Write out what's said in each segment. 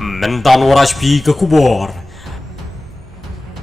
Mentan warashpi ke kubor.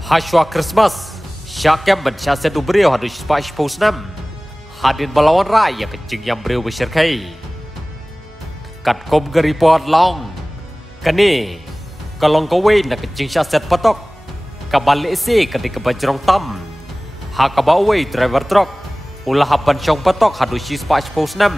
Hashwa Christmas, Syakem dan Syaset Ubriyo harus sepash posnam. Hadin balawan raya kencing yang beriu besyarkai. Kat kom ke report long. Kani, kalau kau nak kencing Syaset patok. Kabalik si kadi ke bajrong tam. Ha kabawai driver truck. Ulah hapan syong patok harus sepash posnam.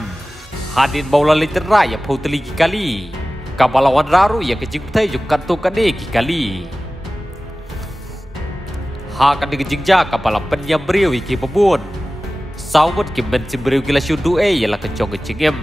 Hadin baula liter raya putli kali. Kabalawan raru ya kencing petai juk kantu kani kali. Hakan digejing ja kapala penyam beriu iki pebun. Saumut ki kila syudu e yala kencong kecing em.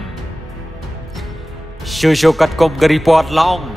Shushu kat kom gari pot laong.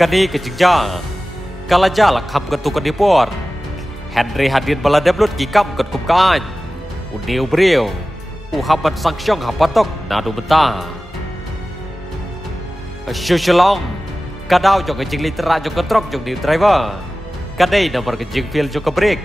Kani kecing ja. Kala jala kam ketu kani pot. Henry hadin bala deblut ki kam ket kum kaan. Uniu beriu. Uhaman sang syong hapatok nadu beta. Shushu long. Kadau jong kecing litera jong ketrok jong ni driver. Kadai nomor kejing fil juga break.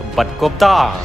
Empat komta.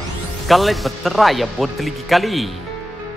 Kalit betera ya bon teligi kali.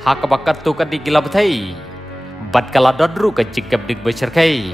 Hak bakat tu kan di gila betai. Bat kala dodru kejing kem ding becerkai.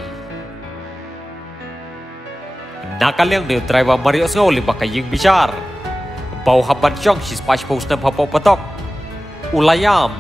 Nakal yang ni driver Mario Snow lima kajing bicar. Bau haban syong si splash post na papo patok. Ulayam.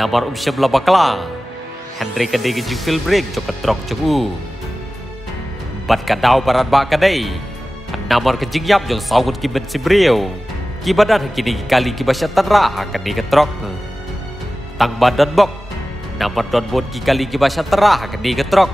Namar um syam labakla. Henry kadai kejing fil break jokat trok cuku. Bat kadau barat bak kadai. Namar kejing yap jong sawut ki ben sibriu. Ki badan kini kali ki basya terah akan di ketrok. Tang badan bok. Namar don bon ki kali ki basya terah akan di ketrok.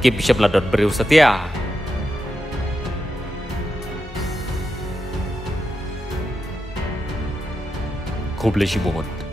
Ki bisa beladon beriu setia. Boleh sibuk